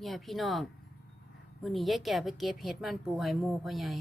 เนี่ยพี่น้องวันนี้ยายแก่ไปเก็บเห็ดมันปูไหหมูพ่อใหญ่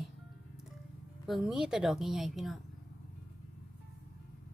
เบิ่งมีแต่ดอกใหญ่ๆพี่น้อง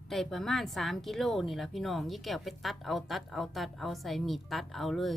ได้ประมาณสามกิโลนี่แหละพี่น้องยายแก้วไปตัดเอาตัดเอาตัดเอาใส่มีดตัดเอาเลย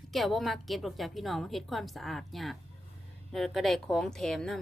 ยายแก้วว่ามาเก็บดอกจากพี่น้องมันเฮ็ดความสะอาดยากแล้วก็ได้ของแถมนํ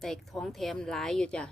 แต่ของแถมหลายอยู่จ้ะ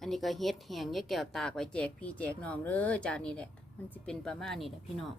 อันนี้ก็เฮ็ดแห้งยายแก้วตากไว้แจกพี่แจกน้องเลยจ้านี่แหละมันจะเป็นประมาณนี้แหละพี่น้อง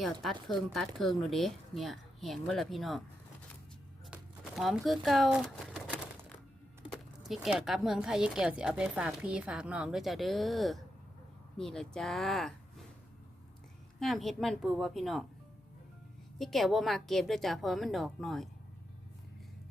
ก้วตัดเครื่องตัดเครื่องหนูเด้เนี่ยแหงเบ่ละพี่น้องหอมคือเก่ายี่แก้วกลับเมืองไทยยี่แก้วสิเอาไปฝากพี่ฝากน้องด้วยจ้าเด้อนี่แหละจ้างามเฮ็ดมันปูว่พี่น้องยี่แก้วว่ามาเก็บด้วยจ้าเพราะมันดอกหน่อย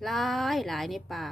หลายหลายในป่า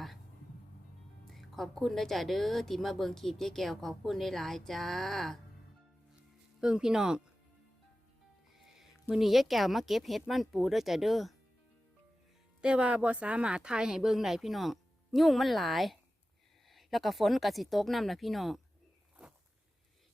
ขอบคุณด้วยจ้าเด้อที่มาเบิ่งคลิปยี่แก้วขอบคุณได้หลายจ้าเบิ่งพี่น้อง มือนี้ยายแก้วมาเก็บเห็ดมันปูเด้อจ้ะเด้อแต่ว่าบ่สามารถถ่ายให้เบิ่งได้พี่น้อง ยุ่งมันหลาย แล้วก็ฝนก็สิตกน้ำนะพี่น้อง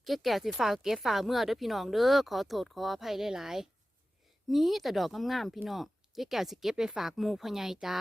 เก็บแก้วสิฝ่ากเก็บฝ่าเมื่อเด้อพี่น้องเด้อขอโทษขออภัยหลายๆมีแต่ดอกงามๆพี่น้องยายแก้วสิเก็บไปฝากมูพ่อใหญ่จ้า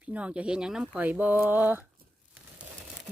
พี่น้องจะเห็นหยังน้ำข่อยบ่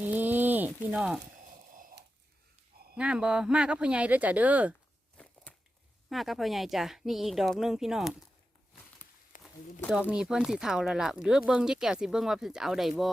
นี่ พี่น้อง งามบอมากกับพ่อใหญ่เด้อจ้ะเด้อมากกับพ่อใหญ่จ้ะนี่อีกดอกหนึงพี่น้องดอกนี้เพิ่นสีเทาแล้วล่ะเดี๋ยวเบิ้งยายแก้วสิเบิ้งว่าจะเอาได้บ่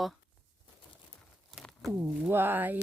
อู้วาย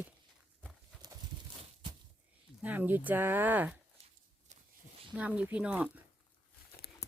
งามอยู่จ้างามอยู่พี่น้อง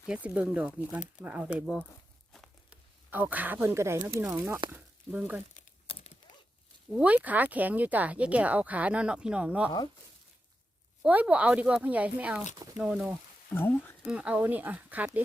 เดี๋ยวสิเบิ้งดอกนี้ก่อนว่าเอาได้บ่เอาขาเพิ่นก็ไดเนาะพี่น้องเนาะเบิ้งก่อน อุ้ยขาแข็งอยู่จ้ะยายแก้วเอาขาเนาะเนาะพี่น้องเนาะ Ja. โอ้ยบ่เอาดีกว่าพ่อใหญ่ไม่เอาโนโน No. อืมเอาอันนี่อะคัดดิ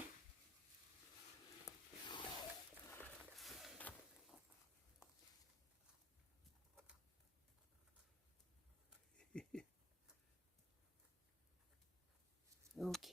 โอเค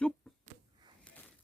จุ๊บ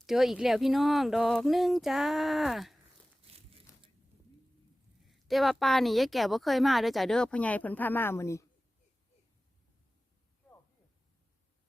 เจออีกแล้วพี่น้อง ดอกหนึงจ้า แต่ว่าป้านี่ยายแก่บ่เคยมาเด้อจ้ะเด้อพ่อใหญ่เพิ่นพามามื้อนี้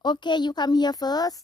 โอเค you come here first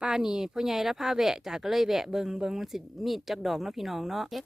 ป้านี่พ่อใหญ่แล้วพาแวะจ้ะก็เลยแวะเบิงเบิงมันสิมีจักดอกเนาะพี่น้องเนาะเฮ็ด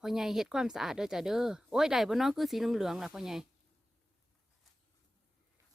พ่อใหญ่เฮ็ดความสะอาดเด้อจ้ะเด้อโอ้ยได้บ่เนาะคือสีเหลืองๆล่ะพ่อใหญ่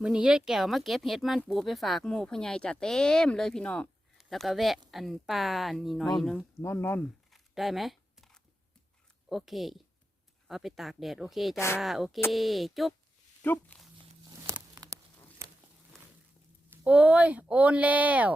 มื้อนี้ยายแก้วมาเก็บเห็ดมันปูไปฝากหมู่พ่อใหญ่จ้ะเต็มเลยพี่น้องแล้วก็แวะอันปลาอันนี้หน่อยนึง Non, non. ได้ไหม โอเค เอาไปตากแดด โอเคจ้า โอเค จุ๊บ จุ๊บ โอ้ย โอนแล้ว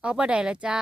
เอาไปได้ละจ้า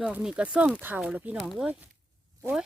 ดอกนี่ก็ส่งเท่าแล้วพี่น้องเอ้ย โอ้ย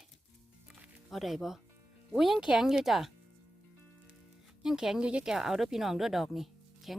เอาได้บ่อุ้ยยังแข็งอยู่จ้ะ ยังแข็งอยู่จะแกวเอาเด้อพี่น้องเด้อดอกนี่ แข็ง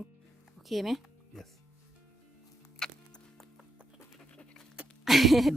โอเคไหม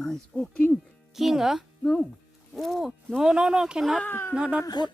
nice. Oh, king. คิงเหรอ No. โอ้ no no no cannot not not good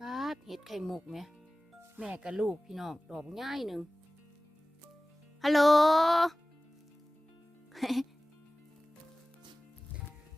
ปาดเห็ดไข่มุกไหมแม่กับลูกพี่น้องดอกง่ายหนึ่งฮัลโหล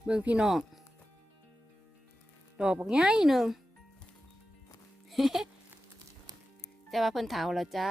เบิ่งพี่น้องดอกบักง่ายหนึ่งแต่ว่าเพิ่นเถาแล้วจ้า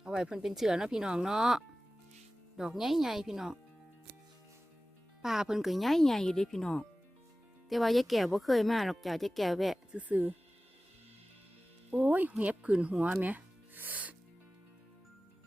เอาไว้เพิ่นเป็นเชื้อเนาะพี่น้องเนาะ ดอกใหญ่ๆพี่น้องป่าเพิ่นก็ใหญ่ใหญ่อยู่เด้พี่น้องแต่ว่ายายแก้วบ่เคยมาหรอกจ้ะยายแก้วแวะซื่อๆโอ้ยเห็บขึ้นหัวแหม่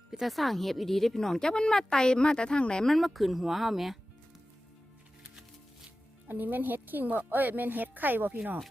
ไปตาสร้างเห็บอีดีเด้พี่น้องจักมันมาไตมาแต่ทางไหนมันมาขึ้นหัวเฮาแหม่อันนี้แม่นเห็ดคิงบ่เอ้ยแม่นเห็ดไข่บ่พี่น้อง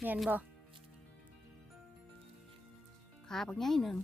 แม่นบ่ขาบักใหญ่หนึ่ง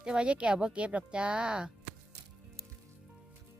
แต่ว่ายายแก้วบ่เก็บดอกจ้า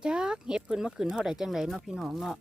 จักเห็บเพิ่นมาขึ้นเท่าใดจังไดเนาะพี่น้องเนาะ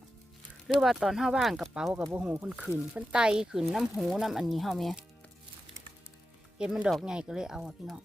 หรือว่าตอนเฮาว่างกระเป๋ากับโบหูเพิ่นขึ้นเพิ่นไตขึ้นน้ำหูน้ำอันนี้เฮาแหม่เห็นมันดอกใหญ่ก็เลยเอาอะพี่น้อง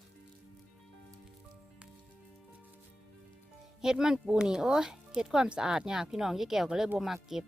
เฮ็ดมันปูนี่โอ้ยเฮ็ดความสะอาดยากพี่น้องยายแก้วก็เลยบ่มักเก็บ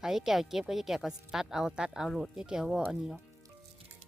ถ้ายายแก้วเก็บก็ยายแก้วก็ตัดเอาตัดเอาโลดยายแก้วว่าอันนี้หรอก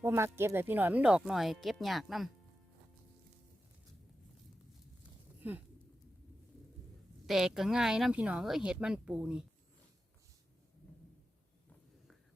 บ่มักเก็บเลยพี่น้อยมันดอกหน่อยเก็บยากนํ แต่ก็ง่ายน้ำพี่น้องเอ้ยเห็ดมันปูนี่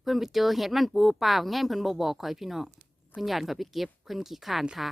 เพิ่นไปเจอเห็ดมันปูเปล่าง่ายเพิ่นบ่บอกข่อยพี่น้องเพิ่นยานข่อยไปเก็บเพิ่นขี้ข้านทา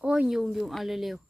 โอ้ยยุงยุงเอาเร็วๆ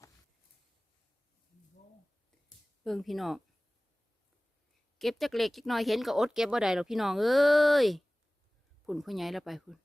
เบิ่งพี่น้องเก็บจักเล็กจักน้อยเห็นก็อดเก็บบ่ได้หรอกพี่น้องเอ้ยพุ่นพ่อใหญ่แล้วไปพุ่น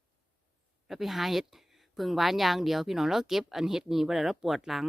แล้วไปหาเห็ดเพิ่งหวานยางเดียวพี่น้องแล้วเก็บอันเห็ดนี่บ่ได้แล้วปวดหลัง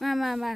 มามามา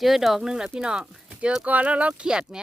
เจอดอกหนึงแหละพี่น้อง เจอก่อนแล้วเราเขียดไหม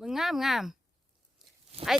มึงงามงามไอ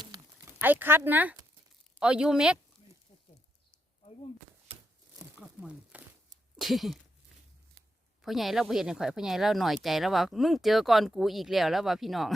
ไอคัดนะออยูเมก I want to cut mine. พ่อใหญ่เราบ่เห็นให้ข่อยพ่อใหญ่เราหน่อยใจแล้วว่ามึงเจอก่อนกูอีกแล้วแล้วว่าพี่น้อง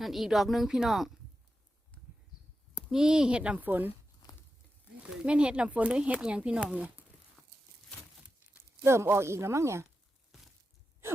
นั่นอีกดอกหนึงพี่น้อง นี่เห็ดลำฝนแม่นเห็ดลำฝนหรือเห็ดอิหยังพี่น้องเนี่ยเริ่มออกอีกแล้วมั้งเนี่ย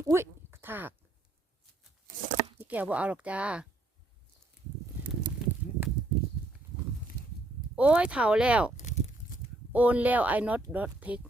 อุ้ยถากพี่แก้วบ่เอาหรอกจ้า โอ้ยเท่าแล้ว โอนแล้วไอ้ not dot take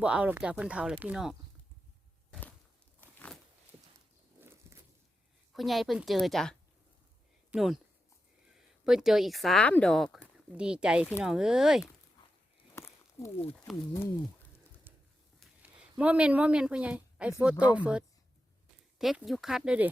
บ่เอาหรอกจ้าเพิ่นเท่าเลยพี่น้องพ่อใหญ่เพิ่นเจอจ้ะนู่น เพิ่นเจออีกสามดอก ดีใจพี่น้องเอ้ย Oh, too move. โมเมนต์โมเมนต์พ่อใหญ่ ไอ This is โฟโต้ brown. เฟิร์สเทคยูคัดด้วยดิ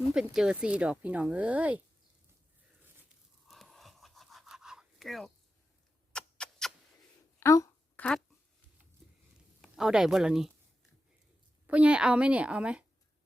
มันเป็นเจอสี่ดอกพี่น้องเอ้ย Kale. เอาคัด เอาได้บ่ล่ะนี่พ่อใหญ่เอาไหมเนี่ย เอาไหม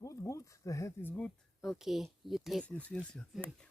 Good, good. The head is good. โอเคยูเทค Yes, yes, yes, yes.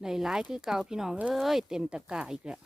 หลายๆคือเก่าพี่น้องเอ้ยเต็มตะกร้าอีกแล้ว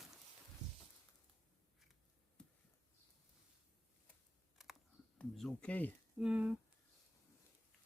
It's okay. อืม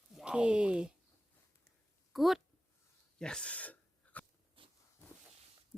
โอเคกูด Yes.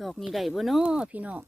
ดอกนี้ได้บ่เนาะพี่น้อง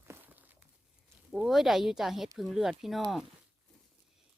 โอ้ยได้อยู่จ้ะเฮ็ดผึ่งเลือดพี่น้อง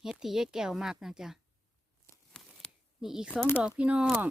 เฮ็ดที่ยายแก้วมากนะจ๊ะนี่อีกสองดอกพี่น้อง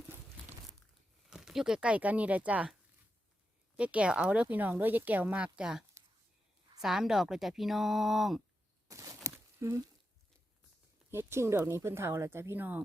อยู่ใกล้ๆกันนี่แหละจ้ะ ยายแก้วเอาเด้อพี่น้องเด้อยายแก้วมากจ้ะสามดอกเลยจ้ะพี่น้องหึเฮ็ดคิงดอกนี้เพิ่นเท่าแล้วจ้ะพี่น้อง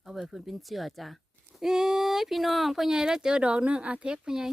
เอาไว้เพิ่นเป็นเชือจ้ะเอ้ยพี่น้องพ่อใหญ่แล้วเจอดอกหนึงอาเทคพ่อใหญ่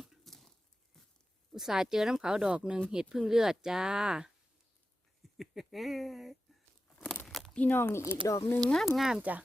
อุตส่าห์เจอน้ำขาวดอกหนึ่งเห็ดพึ่งเลือดจ้า พี่น้องนี่อีกดอกหนึ่งงามงามๆจ้ะ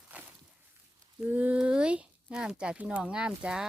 เอ้ยงามจ้ะพี่น้องงามจ้า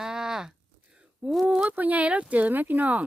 อู้ยพ่อใหญ่แล้วเจอไหมพี่น้อง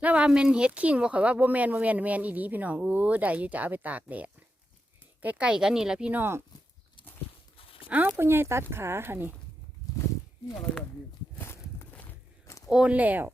แล้วว่าเมนเห็ดคิงบอกข่อยว่าโบแมนโบแมนแมนอีดีพี่น้องอู้ได้อยู่จะเอาไปตากแดดใกล้ๆกันนี่แหละพี่น้อง เอ้าพ่อใหญ่ตัดขาค่ะนี่ Yeah, like that, yeah. โอนแล้ว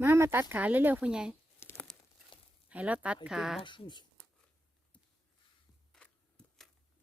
มามาตัดขาเร็วๆพ่อใหญ่ให้เราตัด I take ขา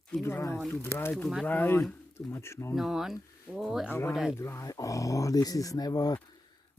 Too the dry, non. too dry, Too too much dry. non. Too much น non. อนโอ้ยเอาบ่ได้ Dry, dry. Oh, this is never.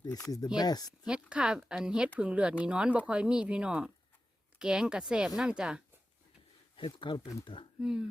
This is the Here. best. เฮ็ดข้าอันเฮ็ดผึ่งเลือดนี่นอนบ่ค่อยมีพี่น้องแกงกระแสบน้ำจ้ะ Head carpenter. อืม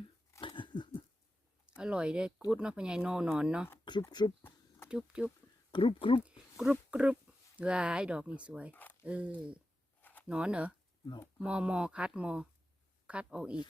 อร่อยเลยกูดเนาะพ่อใหญ่โนนอนเนาะ Krup, krup. จุ๊บจุ๊บ Krup, krup. กรุบกรุบว้ายดอกนี่สวย เออนอนเหรอ No. มอมอคัดมอ คัดออกอีก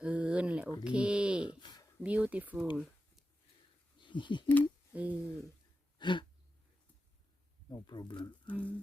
เออนั่นแหละโอเค beautiful เออ No problem. อืม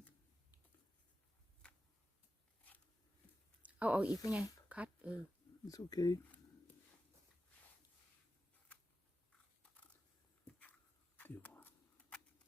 เอาออกอีกเป็นไงคัดเออ It's okay.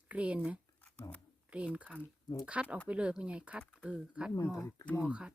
เกรนนะ No. เกรนค No. ำคัดออกไปเลยเป็นไงคัดเออคัดมมันอไปคลีนมอคัด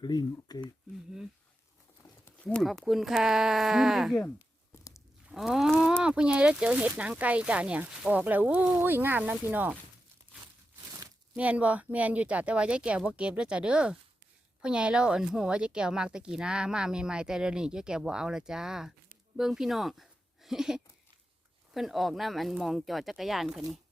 Clean, okay. อือฮึ Full. ขอบคุณค่ะ Full again. อ๋อผู้ใหญ่แล้วเจอเห็ดหนังไก่จ้ะเนี่ย ออกแล้วอุ้ยงามน้ำพี่น้องแมนบ่แมนอยู่จ้ะแต่ว่ายายแก้วบ่เก็บแล้วจ้ะเด้อพ่อใหญ่แล้วอันหัวยายแก้วมากตะกี้นะมาใหม่ๆแต่เดี๋ยวนี้ยายแก้วบ่เอาละจ้า เบิ่งพี่น้อง เพิ่นออกน้ำอันมองจอดจักรยานคนนี้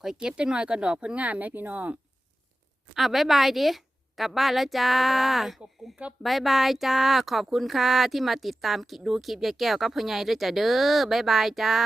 ข่อยเก็บจังหน่อยก็ดอกเพิ่นงามไหมพี่น้องอะบายบายดิ กลับบ้านแล้วจ้า Bye, Kopkun Cup. บายบายจ้า ขอบคุณค่ะที่มาติดตามดูคลิปยายแก้วกับพ่อใหญ่ด้วยจ้ะเด้อบายบายจ้า